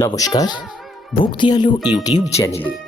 নমস্কার ভক্তি আলো ইউটিউব চ্যানেলে।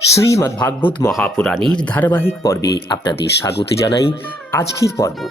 শ্রীমদ্ ভাগবত মহাপুরাণের ধারাবাহিক পর্বে আপনাদের স্বাগত জানাই আজকের পর্ব।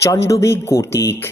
চণ্ডবেগ কর্তৃক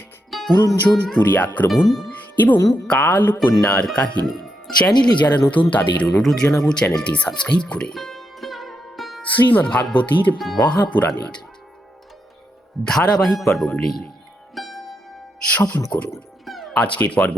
পুরঞ্জন পুরী আক্রমণ এবং কাল কন্যার কাহিনী। চ্যানেলে যারা নতুন, তাদের অনুরোধ জানাব চ্যানেলটি সাবস্ক্রাইব করে। শ্রীমদ্ ভাগবতীর মহাপুরাণের ধারাবাহিক পর্বগুলি। শ্রবণ করুন। আজকের পর্ব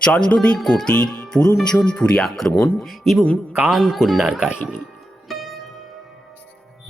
চণ্ডবেগ কর্তৃক পুরঞ্জন পুরী আক্রমণ এবং কাল কন্যার কাহিনী।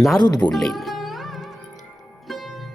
নারদ বললেন,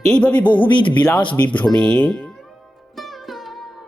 এইভাবে বহুবিধ বিলাস বিভ্রমে,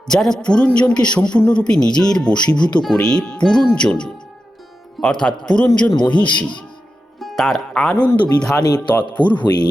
যারা পুরঞ্জনকে সম্পূর্ণরূপে নিজের বশীভূত করে পুরঞ্জন, অর্থাৎ পুরঞ্জন মহিষী, তার আনন্দ বিধানে তৎপর হয়ে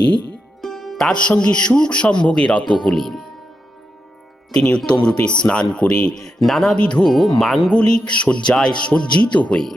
তার সঙ্গে সুখ সম্ভোগে রত হলেন। তিনি উত্তম রূপে স্নান করে নানাবিধ মাঙ্গলিক শয্যায় সজ্জিত হয়ে,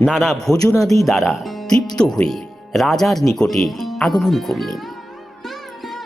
নানা ভোজনাদি দ্বারা তৃপ্ত হয়ে রাজার নিকটে আগমন করলেন।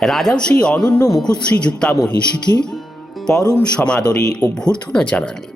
রাজাও সেই অনন্য মুখশ্রী যুক্তা মহিষীকে পরম সমাদরে অভ্যর্থনা জানালেন।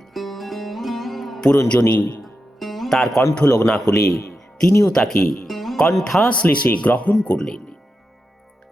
পুরঞ্জনী তার কণ্ঠলগ্না হলে তিনিও তাকে কণ্ঠাশ্লেষে গ্রহণ করলেন।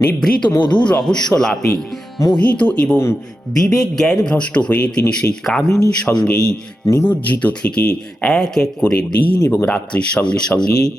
নিভৃত মধুর রহস্য লাপে, মোহিত এবং বিবেক জ্ঞান ভ্রষ্ট হয়ে তিনি সেই কামিনী সঙ্গেই নিমজ্জিত থেকে এক এক করে দিন এবং রাত্রির সঙ্গে সঙ্গে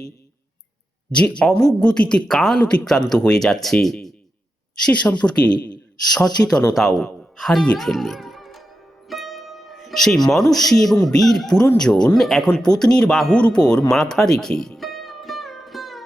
যে অমুক গতিতে কাল অতিক্রান্ত হয়ে যাচ্ছে, সে সম্পর্কে সচেতনতাও হারিয়ে ফেললেন সেই মনুষ্যী এবং বীর পুরঞ্জন এখন পত্নীর বাহুর উপর মাথা রেখে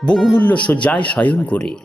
বহুমূল্য শয্যায় শয়ন করে।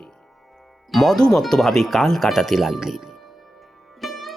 মদমত্তভাবে কাল কাটাতে লাগলেন।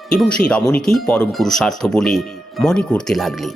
এবং সেই রমণীকেই পরম পুরুষার্থ বলে মনে করতে লাগলেন।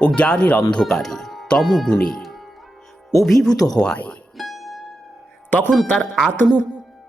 ও জ্ঞানের অন্ধকারে তমগুণে অভিভূত হওয়ায় তখন তার আত্ম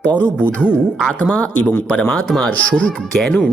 পরবধূ আত্মা এবং পরমাত্মার স্বরূপ জ্ঞানও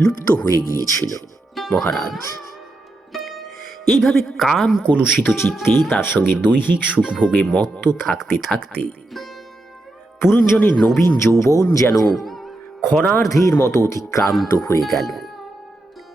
লুপ্ত হয়ে গিয়েছিল। মহারাজ, এইভাবে কাম কলুষিত চিত্তে তার সঙ্গে দৈহিক সুখভোগে মত্ত থাকতে থাকতে পুরঞ্জনের নবীন যৌবন যেন ক্ষণার্ধের মতো অতিক্রান্ত হয়ে গেল।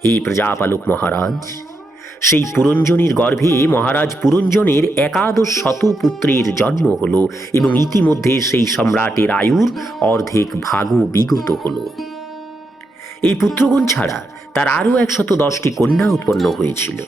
হে প্রজাপালক মহারাজ, সেই পুরঞ্জনের গর্ভে মহারাজ পুরঞ্জনের একাদশ শত পুত্রের জন্ম হল এবং ইতিমধ্যে সেই সম্রাটের আয়ুর অর্ধেক ভাগও বিগত হল। এই পুত্রগণ ছাড়া তার আরও একশত দশটি কন্যা উৎপন্ন হয়েছিল।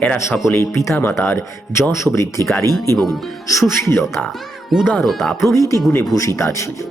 এরা সকলেই পিতামাতার যশ বৃদ্ধিকারী এবং সুশীলতা উদারতা প্রভৃতি গুণে ভূষিতা ছিল।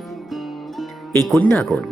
এই কন্যাগণ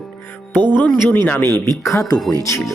পৌরঞ্জনী নামে বিখ্যাত হয়েছিল।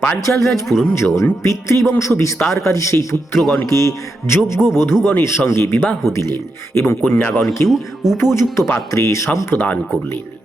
পাঞ্চালরাজ পুরঞ্জন পিতৃবংশ বিস্তারকারী সেই পুত্রগণকে যোগ্য বধূগণের সঙ্গে বিবাহ দিলেন এবং কন্যাগণকেও উপযুক্ত পাত্রে সম্প্রদান করলেন।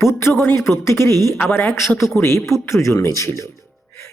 পুত্রগণের প্রত্যেকেরই আবার একশত করে পুত্র জন্মেছিল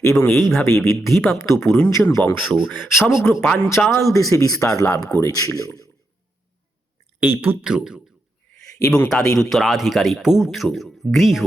এবং এইভাবে বৃদ্ধিপ্রাপ্ত পুরঞ্জন বংশ সমগ্র পাঞ্চাল দেশে বিস্তার লাভ করেছিল। এই পুত্র এবং তাদের উত্তরাধিকারী পৌত্র, গৃহ,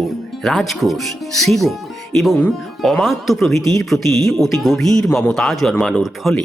রাজকোষ, সেবক এবং অমাত্য প্রভৃতির প্রতি অতি গভীর মমতা জন্মানোর ফলে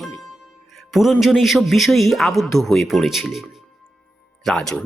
পুরঞ্জন এইসব বিষয়েই আবদ্ধ হয়ে পড়েছিলেন। রাজন,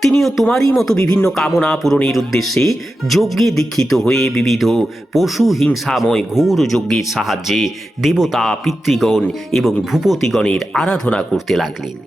তিনিও তোমারই মতো বিভিন্ন কামনা পূরণের উদ্দেশ্যে যজ্ঞে দীক্ষিত হয়ে বিবিধ পশু হিংসাময় ঘোর যজ্ঞের সাহায্যে দেবতা, পিতৃগণ এবং ভূপতিগণের আরাধনা করতে লাগলেন।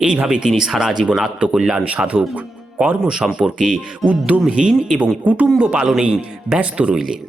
এইভাবে তিনি সারা জীবন আত্মকল্যাণ সাধক, কর্ম সম্পর্কে উদ্যমহীন এবং কুটুম্ব পালনেই ব্যস্ত রইলেন।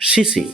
শেষে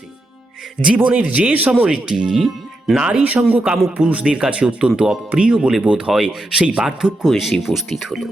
জীবনের যে সময়টি নারী সঙ্গ কামুক পুরুষদের কাছে অত্যন্ত অপ্রিয় বলে বোধ হয়, সেই বার্ধক্য এসে উপস্থিত হল।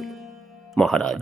মহারাজ,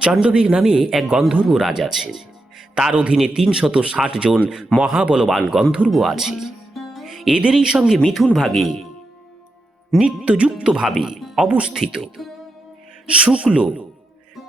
চণ্ডবেগ নামে এক গন্ধর্ব রাজ আছে তার অধীনে তিনশত ষাট জন মহাবলবান গন্ধর্ব আছে। এদেরই সঙ্গে মিথুন ভাগে নিত্যযুক্তভাবে অবস্থিত। শুক্ল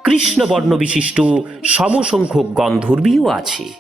কৃষ্ণবর্ণ বিশিষ্ট সমসংখ্যক গন্ধর্বীও আছে।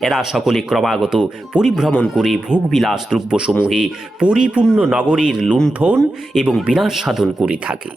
এরা সকলে ক্রমাগত পরিভ্রমণ করে ভোগবিলাস দ্রব্যসমূহে পরিপূর্ণ নগরীর লুণ্ঠন এবং বিনাশ সাধন করে থাকে।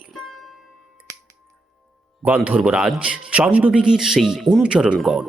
গন্ধর্বরাজ চণ্ডবেগীর সেই অনুচরণগণ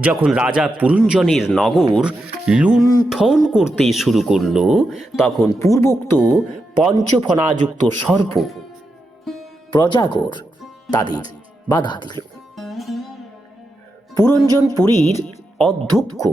যখন রাজা পুরঞ্জনের নগর লুণ্ঠন করতে শুরু করল, তখন পূর্বোক্ত পঞ্চফনাযুক্ত সর্প প্রজাগর তাদের বাধা দিল। পুরঞ্জন পুরীর অধ্যক্ষ,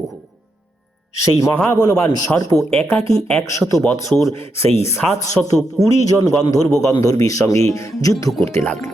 সেই মহাবলবান সর্প একাকী একশত বৎসর সেই সাতশত কুড়ি জন গন্ধর্ব গন্ধর্বীর সঙ্গে যুদ্ধ করতে লাগল।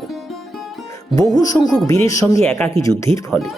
বহু সংখ্যক বীরের সঙ্গে একাকী যুদ্ধের ফলে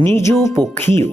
নিজ পক্ষীয়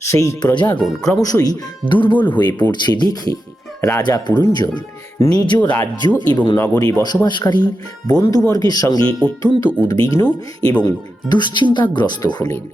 সেই প্রজাগণ ক্রমশই দুর্বল হয়ে পড়ছে দেখে রাজা পুরঞ্জন নিজ রাজ্য এবং নগরে বসবাসকারী বন্ধুবর্গের সঙ্গে অত্যন্ত উদ্বিগ্ন এবং দুশ্চিন্তাগ্রস্ত হলেন।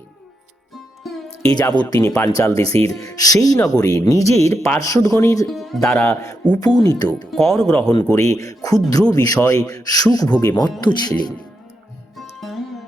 এ যাবৎ তিনি পাঞ্চাল দেশের সেই নগরে নিজের পার্শ্বদগণের দ্বারা উপনীত কর গ্রহণ করে ক্ষুদ্র বিষয় সুখভোগে মত্ত ছিলেন।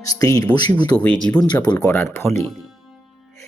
স্ত্রীর বশীভূত হয়ে জীবনযাপন করার ফলে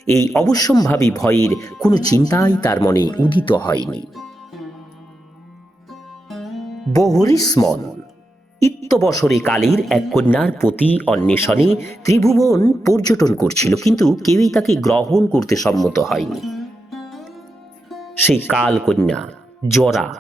এই অবশ্যম্ভাবী ভয়ের কোনো চিন্তাই তার মনে উদিত হয়নি। বহুরিস্মন ইত্যবসরে কালের এক কন্যার প্রতি অন্বেষণে ত্রিভুবন পর্যটন করছিল, কিন্তু কেউই তাকে গ্রহণ করতে সম্মত হয়নি। সেই কাল কন্যা জরা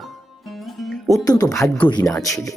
অত্যন্ত ভাগ্যহীনা ছিল।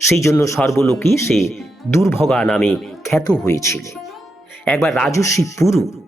সেই জন্য সর্বলোকে সে দুর্ভগা নামে খ্যাত হয়েছিল। একবার রাজস্বী পুরু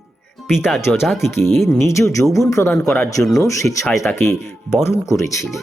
পিতা যজাতিকে নিজ যৌবন প্রদান করার জন্য স্বেচ্ছায় তাকে বরণ করেছিলেন।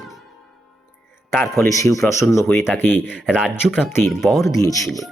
তার ফলে সেও প্রসন্ন হয়ে তাকে রাজ্যপ্রাপ্তির বর দিয়েছিলেন।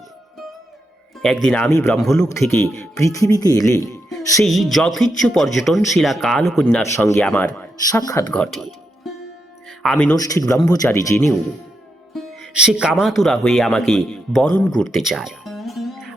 একদিন আমি ব্রহ্মলোক থেকে পৃথিবীতে এলে সেই যথেচ্ছ পর্যটনশীলা কালকন্যার সঙ্গে আমার সাক্ষাৎ ঘটে। আমি নষ্ঠিক ব্রহ্মচারী জেনেও সে কামাতুরা হয়ে আমাকে বরণ করতে চায়।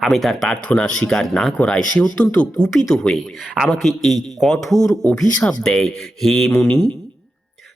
আমি তার প্রার্থনা স্বীকার না করায় সে অত্যন্ত কুপিত হয়ে আমাকে এই কঠোর অভিশাপ দেয়। হে মুনি,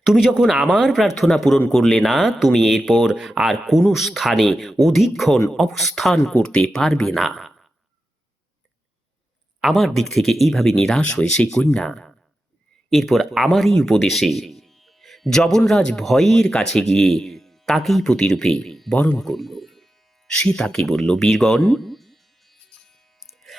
তুমি যখন আমার প্রার্থনা পূরণ করলে না, তুমি এরপর আর কোনো স্থানে অধিকক্ষণ অবস্থান করতে পারবে না। আমার দিক থেকে এইভাবে নিরাশ হয়ে সেই কন্যা, এরপর আমার এই উপদেশে জবনরাজ ভয়ের কাছে গিয়ে তাকেই প্রতিরূপে বরণ করল। সে তাকে বলল, বীরগণ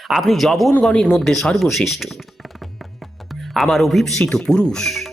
আপনি জবনগণের মধ্যে সর্বশ্রেষ্ঠ। আমার অভিপ্সিত পুরুষ,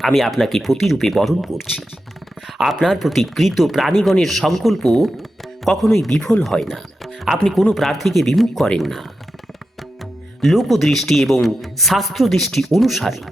আমি আপনাকে প্রতিরূপে বরণ করছি। আপনার প্রতি কৃত প্রাণীগণের সংকল্প কখনোই বিফল হয় না। আপনি কোনো প্রার্থীকে বিমুখ করেন না। লোকদৃষ্টি এবং শাস্ত্রদৃষ্টি অনুসারে,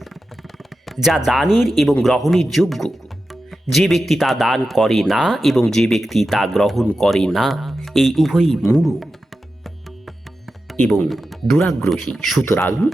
যা দানের এবং গ্রহণের যোগ্য, যে ব্যক্তি তা দান করে না এবং যে ব্যক্তি তা গ্রহণ করে না, এই উভয়ই মূঢ় এবং দুরাগ্রহী। সুতরাং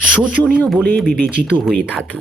শোচনীয় বলে বিবেচিত হয়ে থাকে।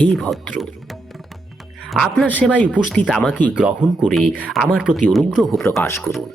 হে ভদ্র, আপনার সেবায় উপস্থিত আমাকে গ্রহণ করে আমার প্রতি অনুগ্রহ প্রকাশ করুন।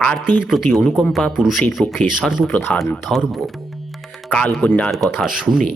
আরতির প্রতি অনুকম্পা পুরুষের পক্ষে সর্বপ্রধান ধর্ম। কালকন্যার কথা শুনে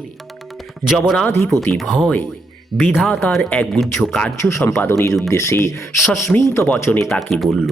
যবনাধিপতি ভয়, বিধাতার এক গুচ্ছ কার্য সম্পাদনের উদ্দেশ্যে সস্মিত বচনে তাকে বলল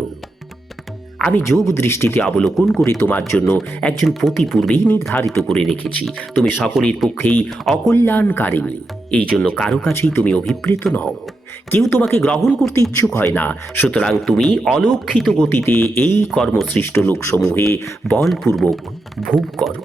আমি যোগ দৃষ্টিতে অবলোকন করে তোমার জন্য একজন পতি পূর্বেই নির্ধারিত করে রেখেছি। তুমি সকলের পক্ষেই অকল্যাণকারিণী। এই জন্য কারও কাছেই তুমি অভিপ্রেত নও। কেউ তোমাকে গ্রহণ করতে ইচ্ছুক হয় না। সুতরাং তুমি অলক্ষিত গতিতে এই কর্মসৃষ্ট লোকসমূহে বলপূর্বক ভোগ করো।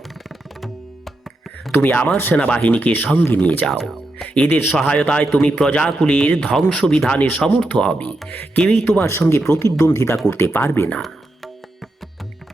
তুমি আমার সেনাবাহিনীকে সঙ্গে নিয়ে যাও। এদের সহায়তায় তুমি প্রজাকুলের ধ্বংস বিধানে সমর্থ হবে। কেউই তোমার সঙ্গে প্রতিদ্বন্দ্বিতা করতে পারবে না।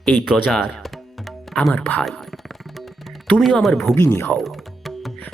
এই প্রজার আমার ভাই। তুমিও আমার ভগিনী হও।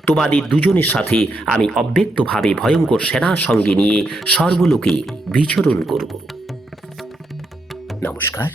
তোমাদের দুজনের সাথে আমি অব্যক্তভাবে ভয়ঙ্কর সেনার সঙ্গে নিয়ে সর্বলোকে বিচরণ করব। নমস্কার।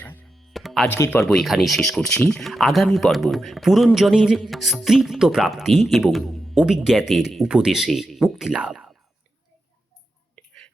আজকের পর্ব এখানেই শেষ করছি। আগামী পর্ব পুরঞ্জনের স্ত্রীত্ব প্রাপ্তি এবং অভিজ্ঞাতের উপদেশে মুক্তি লাভ।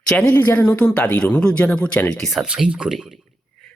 চ্যানেলে যারা নতুন তাদের অনুরোধ জানাব, চ্যানেলটি সাবস্ক্রাইব করে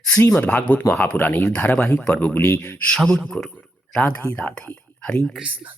শ্রীমদ্ ভাগবত মহাপুরাণের ধারাবাহিক পর্বগুলি শ্রবণ করুন। রাধে রাধে। হরে কৃষ্ণ।